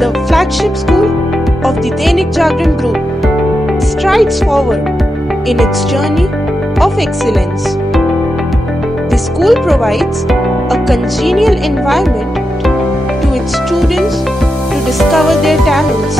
The flagship school of the Dainik Jagran Group, strides forward in its journey of excellence. The school provides a congenial environment to its students to discover their talents,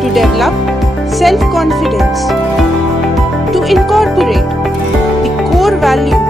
to develop self confidence, to incorporate the core value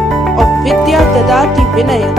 of Vidya Dadati Vinayam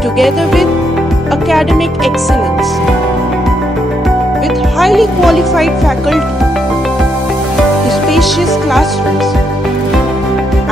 together with academic excellence. With highly qualified faculty, spacious classrooms,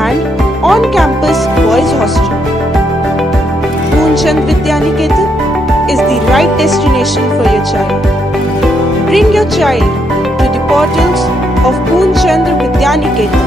and on campus boys' hostel. Puranchandra Vidyaniketan is the right destination for your child. Bring your child to the portals of Puranchandra Vidyaniketan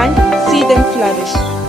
and see them flourish.